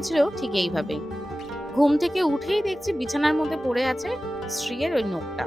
হয়েছিল ঠিক এইভাবে ঘুম থেকে উঠেই দেখছি বিছানার মধ্যে পড়ে আছে স্ত্রীর ওই নোকটা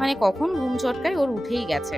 মানে কখন ঘুম চটকায় ওর উঠেই গেছে।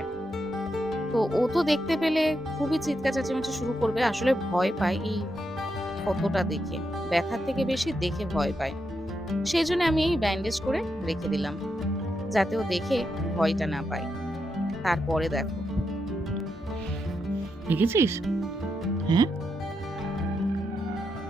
তো ও তো দেখতে পেলে খুবই চিৎকার চেঁচামেচি শুরু করবে, আসলে ভয় পায় এই ক্ষতটা দেখে, ব্যথার থেকে বেশি দেখে ভয় পায়। সেই জন্য আমি এই ব্যান্ডেজ করে রেখে দিলাম, যাতে ও দেখে ভয়টা না পায়। তারপরে দেখো। দেখেছিস? হ্যাঁ?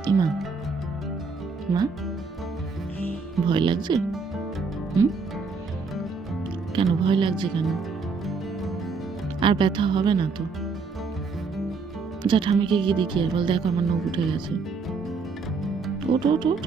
ইমা। মা? ভয় লাগছে? হুম? কেন? ভয় লাগছে কেন? আর ব্যথা হবে না তো? যা ঠামিকে গিয়ে দেখি আর বল, দেখো আমার নখ উঠে গেছে। ওট ওট ওট ওঠ।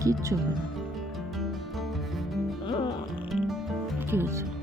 কিচ্ছু হবে না। কি হয়েছে?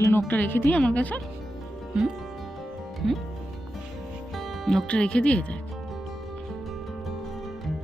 তাহলে নখটা রেখে দিই আমার কাছে? হুম? হুম? নখটা রেখে দিয়ে দেখ।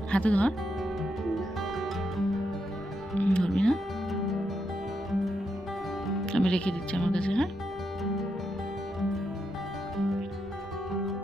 হাতে ধর। ধরবি না? আমি রেখে দিচ্ছি আমার কাছে হ্যাঁ?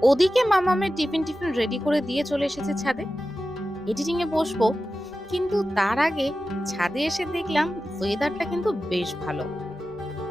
ওদিকে মামামের টিফিন টিফিন রেডি করে দিয়ে চলে এসেছে ছাদে। এডিটিং এ বসবো। কিন্তু তার আগে ছাদে এসে দেখলাম ওয়েদারটা কিন্তু বেশ ভালো।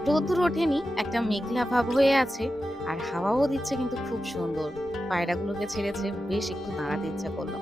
রোদ্দুর ওঠেনি, একটা মেঘলা ভাব হয়ে আছে, আর হাওয়াও দিচ্ছে কিন্তু খুব সুন্দর। পায়রাগুলোকে ছেড়েছে, বেশ একটু দাঁড়াতে ইচ্ছা করল।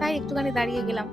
তাই একটুখানি দাঁড়িয়ে গেলাম।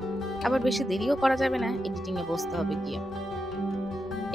আবার বেশি দেরিও করা যাবে না এডিটিং এ বসতে হবে গিয়ে।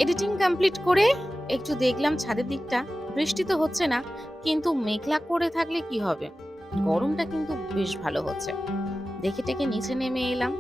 এডিটিং কমপ্লিট করে একটু দেখলাম ছাদের দিকটা। বৃষ্টি তো হচ্ছে না, কিন্তু মেঘলা করে থাকলে কি হবে? গরমটা কিন্তু বেশ ভালো হচ্ছে। দেখে টেকে নিচে নেমে এলাম।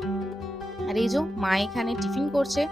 আর এই যে মা এখানে টিফিন করছে,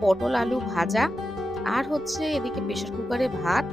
পটল, আলু ভাজা আর হচ্ছে এদিকে প্রেশার কুকারে ভাত।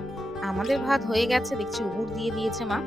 আমাদের ভাত হয়ে গেছে, দেখছি উবুর দিয়ে দিয়েছে মা।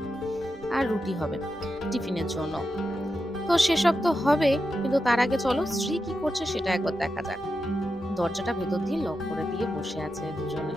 আর রুটি হবে টিফিনের জন্য। তো সেসব তো হবে, কিন্তু তার আগে চলো, স্ত্রী কি করছে সেটা একবার দেখা যাক। দরজাটা ভেতর দিয়ে লক করে দিয়ে বসে আছে দুজনে,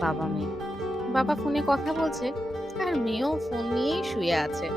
বাবা মেয়ে। বাবা ফোনে কথা বলছে, আর মেয়েও ফোন নিয়েই শুয়ে আছে।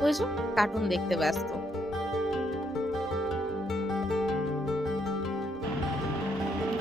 বুঝছ কার্টুন দেখতে ব্যস্ত।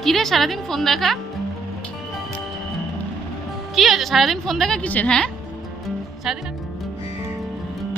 কিরে, সারাদিন ফোন দেখা? কি হয়েছে? সারাদিন ফোন দেখা কিসের হ্যাঁ? সারাদিন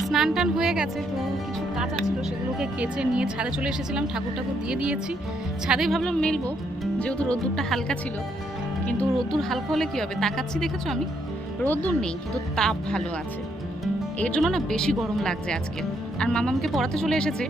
স্নান টান হয়ে গেছে, তো কিছু কাঁচা ছিল সেগুলোকে কেচে নিয়ে ছাদে চলে এসেছিলাম ঠাকুর ঠাকুর দিয়ে দিয়েছি। ছাদেই ভাবলাম মেলবো, যেহেতু রোদ্দুরটা হালকা ছিল। কিন্তু রোদ্দুর হালকা হলে কি হবে? তাকাচ্ছি দেখেছ আমি? রোদ্দুর নেই, কিন্তু তাপ ভালো আছে। এর জন্য না বেশি গরম লাগছে আজকে। আর মামামকে পড়াতে চলে এসেছে।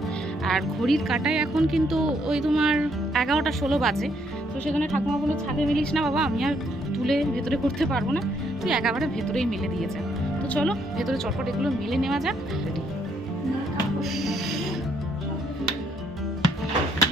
আর ঘড়ির কাটায় এখন কিন্তু ওই তোমার এগারোটা ষোলো বাজে। তো সেখানে ঠাকুমা বলল, ছাদে মিলিস না বাবা, আমি আর তুলে ভেতরে করতে পারব না। তুই একেবারে ভেতরেই মেলে দিয়েছে। তো চলো, ভেতরে চটপট এগুলো মেলে নেওয়া যাক।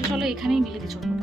চলো, এখানেই মিলে চটপট।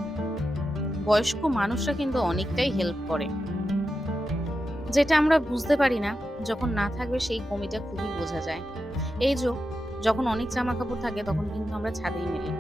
বয়স্ক মানুষরা কিন্তু অনেকটাই হেল্প করে। যেটা আমরা বুঝতে পারি না, যখন না থাকবে সেই কমিটা খুবই বোঝা যায়। এই যে, যখন অনেক জামা কাপড় থাকে, তখন কিন্তু আমরা ছাদেই মেলি।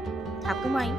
ঠাকুমাই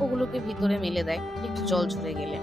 ওগুলোকে ভিতরে মেলে দেয়, একটু জল ঝরে গেলে।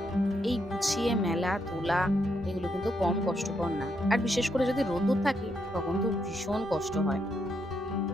এই গুছিয়ে মেলা, তোলা, এগুলো কিন্তু কম কষ্টকর না। আর বিশেষ করে যদি রোদ্দুর থাকে, তখন তো ভীষণ কষ্ট হয়।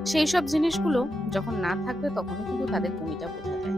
সেই সব জিনিসগুলো যখন না থাকবে, তখনই কিন্তু তাদের কমিটা বোঝা যায়।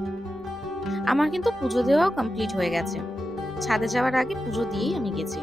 আমার কিন্তু পুজো দেওয়াও কমপ্লিট হয়ে গেছে। ছাদে যাওয়ার আগে পুজো দিয়েই আমি গেছি।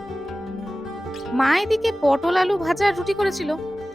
মা এদিকে পটল, আলু ভাজা রুটি করেছিল।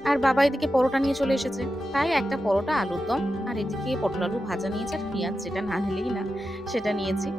আর বাবা এদিকে পরোটা নিয়ে চলে এসেছে। তাই একটা পরোটা, আলুর দম, আর এদিকে পটল আলু ভাজা নিয়েছে, আর পেঁয়াজ যেটা না নিলেই না, সেটা নিয়েছি।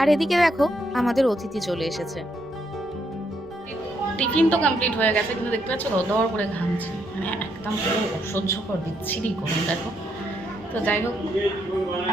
আর এদিকে দেখো, আমাদের অতিথি চলে এসেছে। টিফিন তো কমপ্লিট হয়ে গেছে, কিন্তু দেখতে পাচ্ছ রদর করে ঘামছে। মানে একদম পুরো অসহ্যকর, বিচ্ছিরি গরম, দেখো। তো যাই হোক,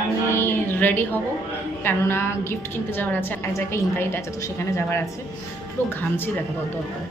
আমি রেডি হব। কেননা গিফট কিনতে যাওয়ার আছে এক জায়গায় ইনভাইট আছে, তো সেখানে যাওয়ার আছে। পুরো ঘামছি দেখো রদর করে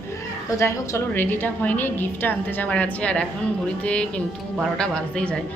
তো যাই হোক, চলো রেডিটা হয়নি গিফটটা আনতে যাওয়ার আছে, আর এখন ঘড়িতে কিন্তু বারোটা বাজতেই যায়।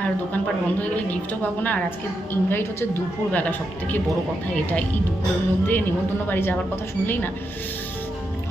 আর দোকানপাট বন্ধ হয়ে গেলে গিফটও পাবো না, আর আজকে ইনভাইট হচ্ছে দুপুরবেলা সব থেকে বড়ো কথা এটা এই দুপুরের মধ্যে নিমন্ত্রণ বাড়ি যাওয়ার কথা শুনলেই না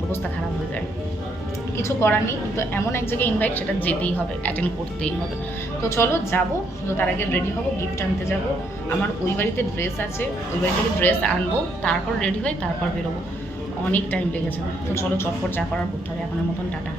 অবস্থা খারাপ হয়ে যায়। কিছু করার নেই, কিন্তু এমন এক জায়গায় ইনভাইট সেটা যেতেই হবে অ্যাটেন্ড করতেই হবে। তো চলো যাব, তো তার আগে রেডি হব গিফট আনতে যাব। আমার ওই বাড়িতে ড্রেস আছে, ওই বাড়ি থেকে ড্রেস আনব, তারপর রেডি হয়ে তারপর বেরোবো। অনেক টাইম লেগেছে। তো চলো চটপট যা করার করতে হবে, এখনের মতন টাটা।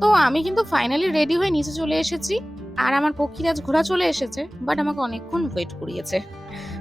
তো আমি কিন্তু ফাইনালি রেডি হয়ে নিচে চলে এসেছি। আর আমার পক্ষীরাজ ঘোরা চলে এসেছে বাট আমাকে অনেকক্ষণ ওয়েট করিয়েছে।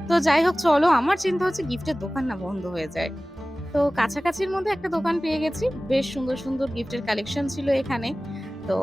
তো যাই হোক, চলো, আমার চিন্তা হচ্ছে গিফটের দোকান না বন্ধ হয়ে যায়। তো কাছাকাছির মধ্যে একটা দোকান পেয়ে গেছি, বেশ সুন্দর সুন্দর গিফটের কালেকশন ছিল এখানে। তো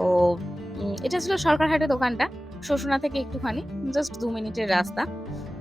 এটা ছিল সরকারহাটে দোকানটা, শোষণা থেকে একটুখানি জাস্ট দু মিনিটের রাস্তা।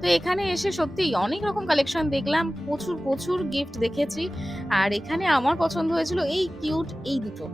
তো এখানে এসে সত্যিই অনেক রকম কালেকশন দেখলাম, প্রচুর প্রচুর গিফট দেখেছি। আর এখানে আমার পছন্দ হয়েছিল এই কিউট এই দুটো।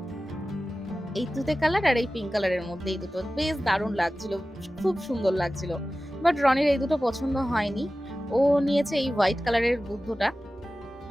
এই তুতে কালার আর এই পিঙ্ক কালারের মধ্যে এই দুটো। বেশ দারুণ লাগছিল, খুব সুন্দর লাগছিল। বাট রনির এই দুটো পছন্দ হয়নি। ও নিয়েছে এই হোয়াইট কালারের বুদ্ধটা।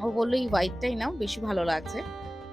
ও বলল, এই হোয়াইটটাই নাও, বেশি ভালো লাগছে।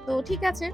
তো ঠিক আছে,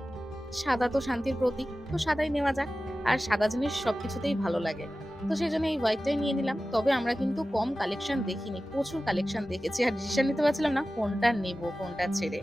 সাদা তো শান্তির প্রতীক। তো সাদাই নেওয়া যাক। আর সাদা জিনিস সবকিছুতেই ভালো লাগে। তো সেই জন্য এই হোয়াইটটাই নিয়ে নিলাম। তবে আমরা কিন্তু কম কালেকশন দেখিনি, প্রচুর কালেকশন দেখেছি। আর ডিসিশন নিতে পারছিলাম না কোনটা নেব, কোনটা ছেড়ে।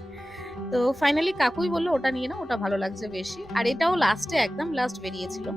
তো ফাইনালি কাকুই বলল, ওটা নিয়ে না ওটা ভালো লাগছে বেশি। আর এটাও লাস্টে একদম লাস্ট বেরিয়েছিল।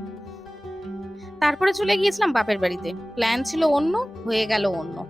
তারপরে চলে গিয়েছিলাম বাপের বাড়িতে। প্ল্যান ছিল অন্য, হয়ে গেল অন্য।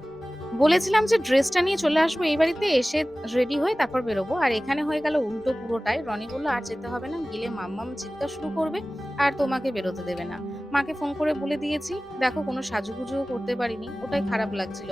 বলেছিলাম যে ড্রেসটা নিয়ে চলে আসব এই বাড়িতে, এসে রেডি হয়ে তারপর বেরোবো। আর এখানে হয়ে গেল উল্টো পুরোটাই। রনি বলল, আর যেতে হবে না, গেলে মাম্মাম চিৎকার শুরু করবে, আর তোমাকে বেরোতে দেবে না। মাকে ফোন করে বলে দিয়েছি, দেখো, কোনো সাজুগুজুও করতে পারিনি। ওটাই খারাপ লাগছিল।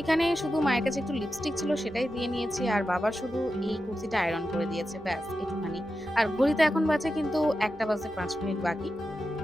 এখানে শুধু মায়ের কাছে একটু লিপস্টিক ছিল, সেটাই দিয়ে নিয়েছি, আর বাবা শুধু এই কুর্তিটা আয়রন করে দিয়েছে, ব্যাস, একটুখানি। আর ঘড়িতে এখন বাজে কিন্তু একটা বাজে পাঁচ মিনিট বাকি।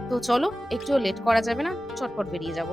তো চলো, একটুও লেট করা যাবে না, চটপট বেরিয়ে যাব।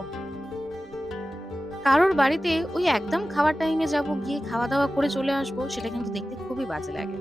কারোর বাড়িতে ওই একদম খাওয়ার টাইমে যাব, গিয়ে খাওয়া দাওয়া করে চলে আসব, সেটা কিন্তু দেখতে খুবই বাজে লাগে।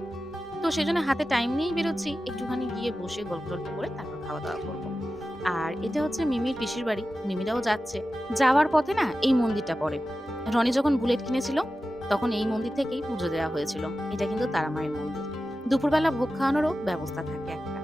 তো সেজন্য হাতে টাইম নিয়েই বেরোচ্ছি, একটুখানি গিয়ে বসে গল্প করে তারপর খাওয়া দাওয়া করব। আর এটা হচ্ছে মিমির পিসির বাড়ি। মিমিরাও যাচ্ছে। যাওয়ার পথে না এই মন্দিরটা পড়ে। রনি যখন বুলেট কিনেছিল, তখন এই মন্দির থেকেই পুজো দেওয়া হয়েছিল। এটা কিন্তু তারামায়ের মন্দির। দুপুরবেলা ভোগ খাওয়ানোরও ব্যবস্থা থাকে একটা।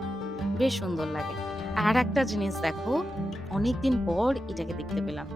বেশ সুন্দর লাগে। আর একটা জিনিস দেখো, অনেকদিন পর এটাকে দেখতে পেলাম।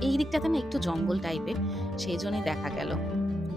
এই দিকটাতে না একটু জঙ্গল টাইপের সেই জন্যই দেখা গেল।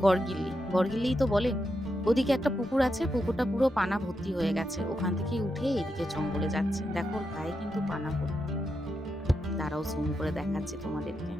গড়গিল্লি। গড়গিল্লিই তো বলে ওদিকে একটা পুকুর আছে, পুকুরটা পুরো পানা ভর্তি হয়ে গেছে। ওখান থেকে উঠে এদিকে জঙ্গলে যাচ্ছে। দেখো, গায়ে কিন্তু পানা ভর্তি। তারাও জুম করে দেখাচ্ছে তোমাদেরকে।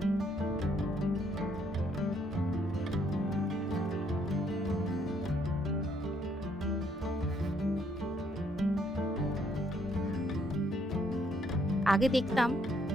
আগে দেখতাম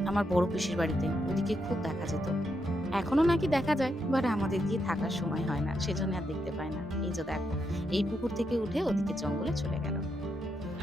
আমার বড় পিসির বাড়িতে, ওদিকে খুব দেখা যেত। এখনও নাকি দেখা যায় বাট আমাদের গিয়ে থাকার সময় হয় না সেজন্য আর দেখতে পাই না। এই যে দেখো এই পুকুর থেকে উঠে ওদিকে জঙ্গলে চলে গেল।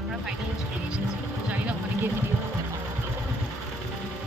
আমরা ফাইনালি চলে এসেছি জানি না ওখানে গিয়ে ভিডিও করতে পারব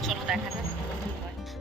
চলো দেখা যাক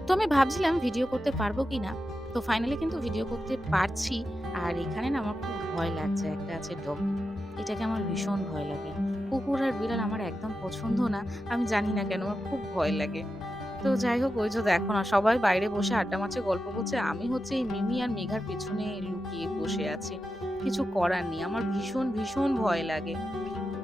তো আমি ভাবছিলাম ভিডিও করতে পারব কি না তো ফাইনালি কিন্তু ভিডিও করতে পারছি আর এখানে না আমার খুব ভয় লাগছে একটা আছে ডগ এটাকে আমার ভীষণ ভয় লাগে। কুকুর আর বিড়াল আমার একদম পছন্দ না আমি জানি না কেন আমার খুব ভয় লাগে। তো যাই হোক ওই যে দেখো না সবাই বাইরে বসে আড্ডা মাছে গল্প করছে আমি হচ্ছে এই মিমি আর মেঘার পিছনে লুকিয়ে বসে আছি কিছু করার নেই আমার ভীষণ ভীষণ ভয় লাগে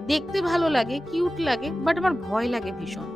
দেখতে ভালো লাগে কিউট লাগে বাট আমার ভয় লাগে ভীষণ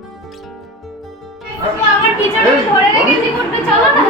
আমার পিছনে ধরে রেখেছি করতে চলো না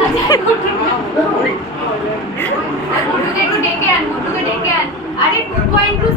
গুড্ডুকে একটু ডেকে আন গুড্ডুকে ডেকে আন। আরে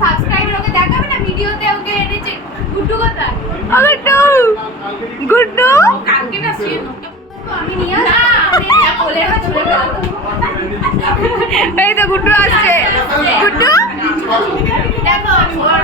সাবস্ক্রাইবার ওকে দেখাবে না ভিডিওতে? ওকে এনেছে। গুড্ডু কোথায়? গুড্ডু। গুড্ডু কালকে না সে আমি নিয়ে আসব বলে না চলে এই তো গুড্ডু আসছে। গুড্ডু? দেখো আবার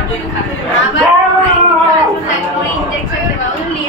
ইনজেকশন দেওয়া ওর কি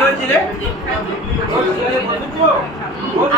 হয়েছিল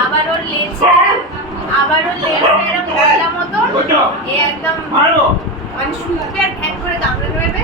আবার ওর লেন্সটা আবার লেন্সটা এরকম মোটা মতো এ একদম মারো মানে শুকে আর ঠ্যাক করে কামড়ে দেবে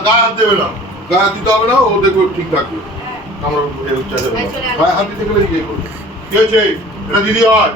গায়ে হাত দেবে না গায়ে হাত দিতে হবে না ও দেখবে ঠিক থাকবে আমরা হাত দিতে গেলে ইয়ে করবে কি হয়েছে এটা দিদি হয় হয়?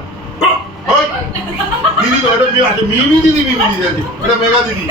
দিদি তো এটা আছে। মিমি দিদি মিমি দিদি আছে। মেগা দিদি।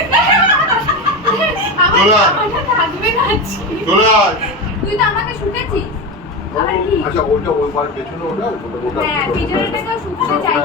তুই তো আমাকে আচ্ছা ওই পেছনে ওটা? ওটা হ্যাঁ চাই।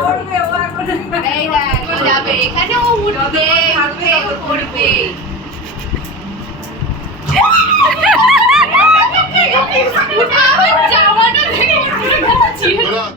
এই দেখ যাবে। এখানে ও উঠবে করবে।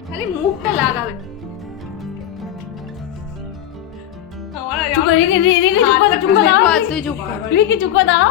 খালি মুখটা লাগাবে। করে রিঙ্কি রিঙ্কি চুপ করে। দাও।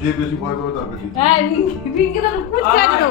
যে বেশি ভয় পাবে তার বেশি। হ্যাঁ রিঙ্কি রিঙ্কি তো পুচকে আছে তো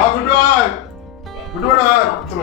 আয় গুড্ডু আয় গুড্ডু আয় চলো।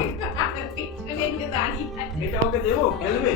এটা ওকে দেবো? খেলবে?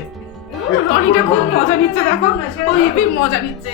রনিটা খুব মজা নিচ্ছে দেখো। ও হেভি মজা নিচ্ছে।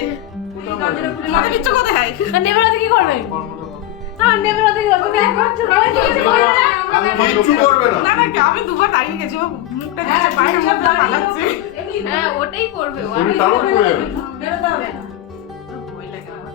মজা নিচ্ছে কোথায়? নেভারাতে কি করবে? হ্যাঁ নেভারাতে কি করবে? ছোটবেলায় খেলেছি আছে? কিচ্ছু করবে না। না না আমি দুবার দাঁড়িয়ে গেছি ও মুখটা দিচ্ছে বাইরের মধ্যে পালাচ্ছে হ্যাঁ ওটাই করবে ও তুমি আমি তারও করে যাবে। ভয় লাগে আমার।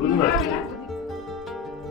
বুঝলি না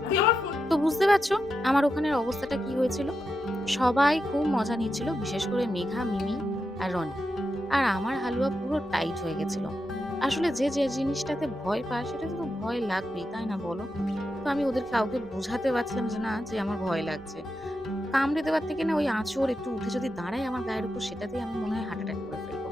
তুই আমার ফোন তো বুঝতে পারছ আমার ওখানের অবস্থাটা কি হয়েছিল? সবাই খুব মজা নিচ্ছিল বিশেষ করে মেঘা মিমি আর রনি। আর আমার হালুয়া পুরো টাইট হয়ে গেছিল। আসলে যে যে জিনিসটাতে ভয় পায় সেটাতে তো ভয় লাগবেই তাই না বলো? তো আমি ওদের কাউকে বোঝাতে পারছিলাম যে না, যে আমার ভয় লাগছে। কামড়ে দেওয়ার থেকে না ওই আঁচড় একটু উঠে যদি দাঁড়ায় আমার গায়ের উপর, সেটাতেই আমি মনে হয় হার্ট অ্যাটাক করে ফেলব।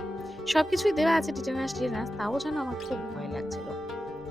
সবকিছুই দেওয়া আছে টিটেনাস টিটেনাস, তাও যেন আমার খুব ভয় লাগছিল।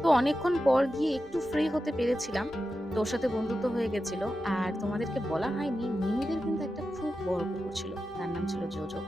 তো অনেকক্ষণ পর গিয়ে একটু ফ্রি হতে পেরেছিলাম। তোর সাথে বন্ধুত্ব হয়ে গেছিল। আর তোমাদেরকে বলা হয়নি, মিমিদের কিন্তু একটা খুব বড় কুকুর ছিল। তার নাম ছিল জোজো।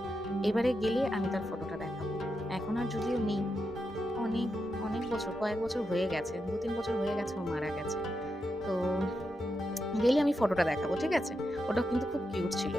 এবারে গেলে আমি তার ফটোটা দেখাবো। এখন আর যদিও নেই, অনেক অনেক বছর কয়েক বছর হয়ে গেছে দু তিন বছর হয়ে গেছে ও মারা গেছে। তো গেলে আমি ফটোটা দেখাবো ঠিক আছে? ওটা কিন্তু খুব কিউট ছিল।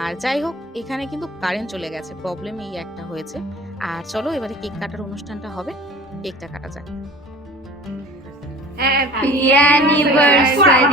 আর যাই হোক এখানে কিন্তু কারেন্ট চলে গেছে প্রবলেম এই একটা হয়েছে। আর চলো এবারে কেক কাটার অনুষ্ঠানটা হবে কেকটা কাটা যাক। হ্যাপি অ্যানিভার্সারি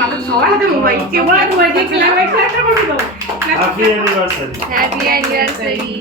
হ্যাপি অ্যানিভার্সারি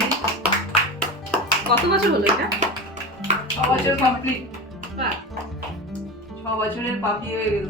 কত বছর হলো এটা? বছর কমপ্লিট ছ বছরের পাপি হয়ে গেল।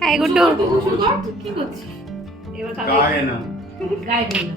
হাই গুড্ডু। কি করছিস? এবার গায়ে না। গায়ে দিল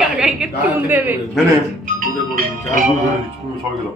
কাকাইকে চুন দেবে। নে দুটো করে দিচ্ছি আর দুটো করে দিচ্ছি তুমি সবাই গেলো।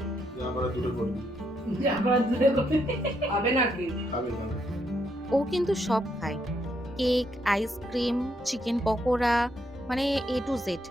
আমরা দুটো করে দিচ্ছি আবার দূরে করে হবে নাকি? খাবে খাবে। ও কিন্তু সব খায়। কেক, আইসক্রিম, চিকেন পকোড়া মানে এ টু জেড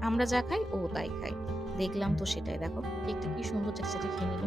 আমরা যা খাই, ও তাই খাই দেখলাম তো সেটাই। দেখো, কেকটা কি সুন্দর চেটে খেয়ে নিল।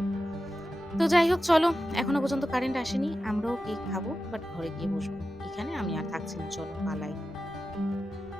তো যাই হোক, চলো, এখনও পর্যন্ত কারেন্ট আসেনি। আমরাও কেক খাব বাট ঘরে গিয়ে বসবো। এখানে আমি আর থাকছি না, চলো, পালাই।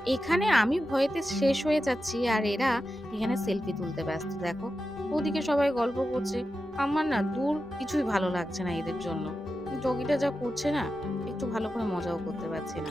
এখানে আমি ভয়েতে শেষ হয়ে যাচ্ছি, আর এরা এখানে সেলফি তুলতে ব্যস্ত। দেখো, ওদিকে সবাই গল্প করছে। আমার না দূর কিছুই ভালো লাগছে না এদের জন্য। ডগিটা যা করছে না একটু ভালো করে মজাও করতে পারছি না।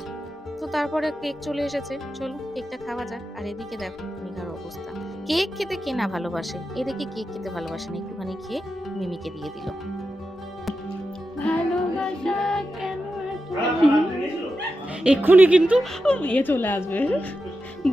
তো তারপরে কেক চলে এসেছে। চলো কেকটা খাওয়া যাক। আর এদিকে দেখো মেঘার অবস্থা। কেক খেতে কে না ভালোবাসে? এদিকে কেক খেতে ভালোবাসে না। একটুখানি খেয়ে মিমিকে দিয়ে দিল। ভালোবাসা এক্ষুনি কিন্তু ইয়ে চলে আসবে।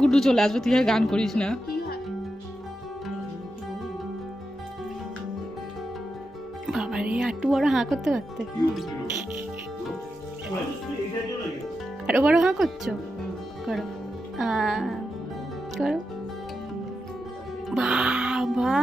গুড্ডু চলে আসবে তুই আর গান করিস না। বাবা রে একটু বড় হাঁ করতে পারতে? আরও বড় হাঁ করছ করো করো বাবা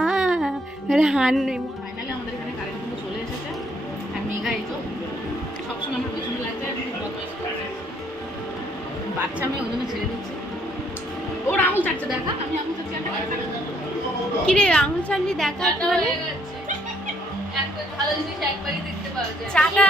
আরে হান ফাইনালি আমাদের এখানে কারেন্ট কিন্তু চলে এসেছে আর মেঘা এই তো সবসময় আমার পেছনে লাগছে। বাচ্চা মেয়ে ওই জন্য ছেড়ে দিচ্ছে ওর আঙুল চাটছে দেখা আমি আঙুল চাটছি আর দেখা আঙুল মানে ভালো জিনিস একবারই দেখতে পাওয়া যায় চাটা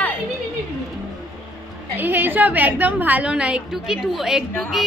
এইসব একদম ভালো না। একটু কি টু একটু কি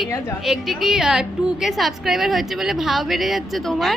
একটু কি টু কে সাবস্ক্রাইবার হচ্ছে বলে ভাও বেড়ে যাচ্ছে তোমার?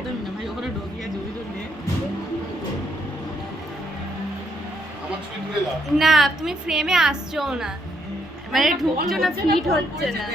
না তুমি ফ্রেমে আসছো না। মানে ঢুকছো না ফিট হচ্ছে না।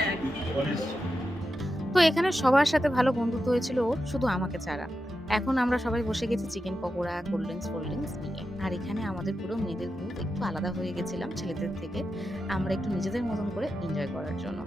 তো এখানে সবার সাথে ভালো বন্ধুত্ব হয়েছিল ওর শুধু আমাকে ছাড়া। এখন আমরা সবাই বসে গেছি chicken pakora, cold drinks cold drinks নিয়ে। আর এখানে আমাদের পুরো মেয়েদের গ্রুপ একটু আলাদা হয়ে গেছিলাম ছেলেদের থেকে। আমরা একটু নিজেদের মতন করে এনজয় করার জন্য।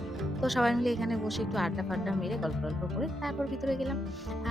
তো সবাই মিলে এখানে বসে একটু আড্ডা ফাড্ডা মেরে গল্প গল্প করে তারপর ভিতরে গেলাম।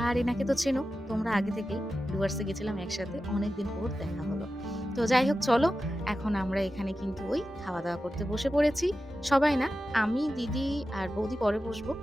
আর এনাকে তো চেনো, তোমরা আগে থেকেই ডুয়ার্সে গেছিলাম একসাথে, অনেকদিন পর দেখা হলো। তো যাই হোক, চলো। এখন আমরা এখানে কিন্তু ওই খাওয়া দাওয়া করতে বসে পড়েছি। সবাই না, আমি, দিদি আর বৌদি পরে বসবো।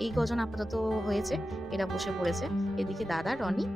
এই কজন আপাতত হয়েছে, এরা বসে পড়েছে। এদিকে দাদা, রনি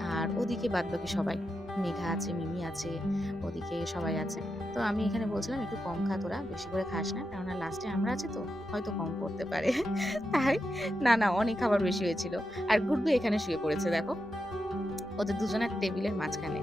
আর ওদিকে বাদবাকি সবাই। মেঘা আছে, মিমি আছে, ওদিকে সবাই আছে। তো আমি এখানে বলছিলাম, একটু কম খা তোরা, বেশি করে খাস না। কেননা লাস্টে আমরা আছি তো, হয়তো কম করতে পারে। তাই, না না, অনেক খাবার বেশি হয়েছিল। আর গুড্ডু এখানে শুয়ে পড়েছে, দেখো। ওদের দুজনের টেবিলের মাঝখানে।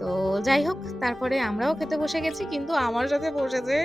তো যাই হোক তারপরে আমরাও খেতে বসে গেছি কিন্তু আমার সাথে বসেছে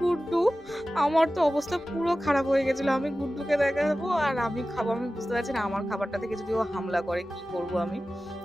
গুড্ডু আমার তো অবস্থা পুরো খারাপ হয়ে গেছিল। আমি গুড্ডুকে দেখাবো আর আমি খাব। আমি বুঝতে পারছি না আমার খাবারটা থেকে যদি ও হামলা করে কি করব আমি?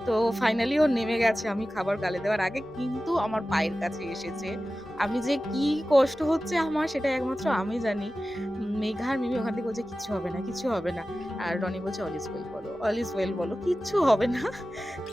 তো ফাইনালি ও নেমে গেছে আমি খাবার গালে দেওয়ার আগে কিন্তু আমার পায়ের কাছে এসেছে। আমি যে কি কষ্ট হচ্ছে আমার সেটা একমাত্র আমি জানি। উম, মেঘা আর মিমি ওখান থেকে বলছে কিচ্ছু হবে না কিছু হবে না। আর রনি বলছে অল ইজ ওয়েল বলো অল ইজ ওয়েল বলো কিচ্ছু হবে না।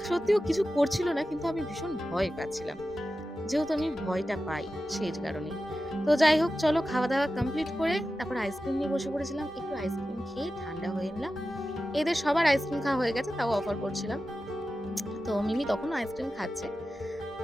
সত্যিও কিছু করছিল না কিন্তু আমি ভীষণ ভয় পাচ্ছিলাম। যেহেতু আমি ভয়টা পাই সেই কারণেই। তো যাই হোক চলো খাওয়া দাওয়া কমপ্লিট করে তারপর আইসক্রিম নিয়ে বসে পড়েছিলাম। একটু আইসক্রিম খেয়ে ঠান্ডা হয়ে নিলাম এদের সবার আইসক্রিম খাওয়া হয়ে গেছে, তাও অফার করছিলাম। তো মিমি তখনও আইসক্রিম খাচ্ছে।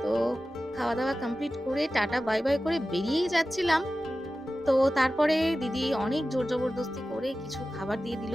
তো খাওয়া দাওয়া কমপ্লিট করে টাটা বাই বাই করে বেরিয়েই যাচ্ছিলাম। তো তারপরে দিদি অনেক জোর জবরদস্তি করে কিছু খাবার দিয়ে দিল।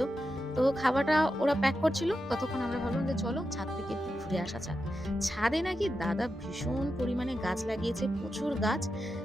তো খাবারটা ওরা প্যাক করছিল। ততক্ষণ আমরা ভাবলাম যে চলো ছাদ থেকে একটু ঘুরে আসা যাক। ছাদে নাকি দাদা ভীষণ পরিমাণে গাছ লাগিয়েছে, প্রচুর গাছ।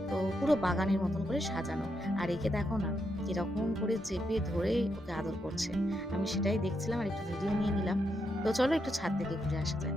তো পুরো বাগানের মতন করে সাজানো। আর একে দেখো না, কীরকম করে চেপে ধরে ওকে আদর করছে। আমি সেটাই দেখছিলাম আর একটু ভিডিও নিয়ে নিলাম। তো চলো একটু ছাদ থেকে ঘুরে আসা যায়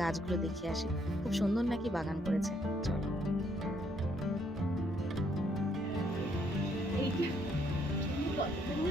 গাছগুলো দেখে আসি। খুব সুন্দর নাকি বাগান করেছে। চলো।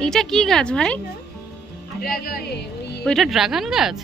এইটা কি গাছ ভাই? ওইটা ড্রাগন গাছ?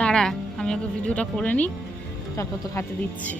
তারা আমি ওকে ভিডিওটা করে নিই, তারপর তোর হাতে দিচ্ছি।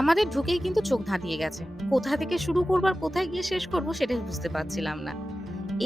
আমাদের ঢুকেই কিন্তু চোখ ধাঁধিয়ে গেছে। কোথা থেকে শুরু করব আর কোথায় গিয়ে শেষ করব সেটাই বুঝতে পারছিলাম না।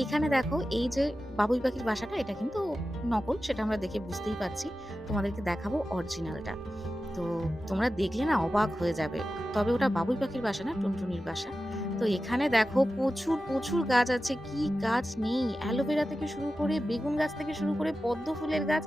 এখানে দেখো, এই যে বাবুই পাখির বাসাটা, এটা কিন্তু নকল, সেটা আমরা দেখে বুঝতেই পারছি। তোমাদেরকে দেখাবো অরিজিনালটা। তো তোমরা দেখলে না অবাক হয়ে যাবে। তবে ওটা বাবুই পাখির বাসা না, টুনটুনির বাসা। তো এখানে দেখো প্রচুর প্রচুর গাছ আছে। কি গাছ নেই? অ্যালোভেরা থেকে শুরু করে বেগুন গাছ থেকে শুরু করে পদ্ম ফুলের গাছ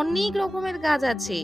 অনেক রকমের গাছ আছে।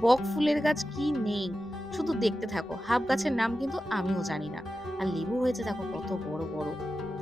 বক ফুলের গাছ কি নেই? শুধু দেখতে থাকো। হাফ গাছের নাম কিন্তু আমিও জানি না। আর লেবু হয়েছে দেখো কত বড় বড়।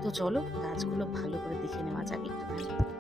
তো চলো গাছগুলো ভালো করে দেখে নেওয়া যাক একটুখানি।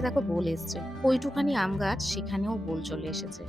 গাছে দেখো বোল এসছে। ওইটুখানি আম গাছ সেখানেও বোল চলে এসেছে।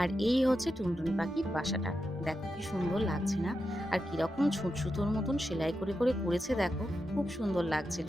আর এই হচ্ছে টুনটুনি পাখির বাসাটা। দেখো কি সুন্দর লাগছে না? আর কীরকম ছুট সুতোর মতন সেলাই করে করে করেছে দেখো, খুব সুন্দর লাগছিল।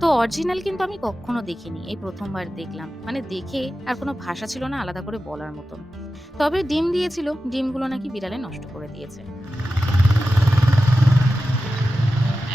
তো অরিজিনাল কিন্তু আমি কখনো দেখিনি, এই প্রথমবার দেখলাম। মানে দেখে আর কোনো ভাষা ছিল না আলাদা করে বলার মতন। তবে ডিম দিয়েছিল, ডিমগুলো নাকি বিড়ালে নষ্ট করে দিয়েছে।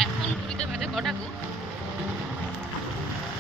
এখন ঘুরিতে বাজে কটা গো?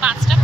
পাঁচটা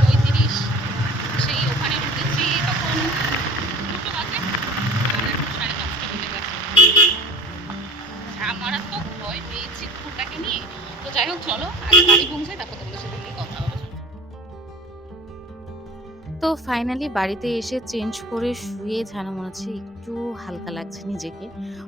তো ফাইনালি বাড়িতে এসে চেঞ্জ করে শুয়ে যেন মনে হচ্ছে একটু হালকা লাগছে নিজেকে।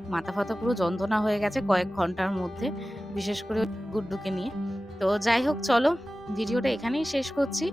মাথা ফাতা পুরো যন্ত্রণা হয়ে গেছে কয়েক ঘণ্টার মধ্যে, বিশেষ করে গুড্ডুকে নিয়ে। তো যাই হোক, চলো ভিডিওটা এখানেই শেষ করছি।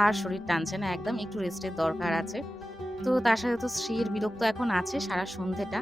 আর শরীর টানছে না একদম, একটু রেস্টের দরকার আছে। তো তার সাথে তো স্ত্রীর বিরক্ত এখন আছে সারা সন্ধেটা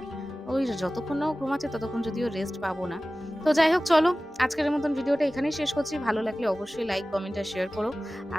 ওই যতক্ষণ না ঘুমাচ্ছে ততক্ষণ যদিও রেস্ট পাবো না। তো যাই হোক, চলো, আজকের মতন ভিডিওটা এখানেই শেষ করছি। ভালো লাগলে অবশ্যই লাইক কমেন্ট আর শেয়ার করো।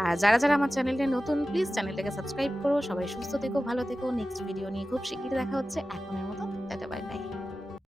আর যারা যারা আমার চ্যানেলটা নতুন প্লিজ চ্যানেলটাকে সাবস্ক্রাইব করো। সবাই সুস্থ থেকো, ভালো থেকো। নেক্সট ভিডিও নিয়ে খুব শিগগির দেখা হচ্ছে। এখনের মতো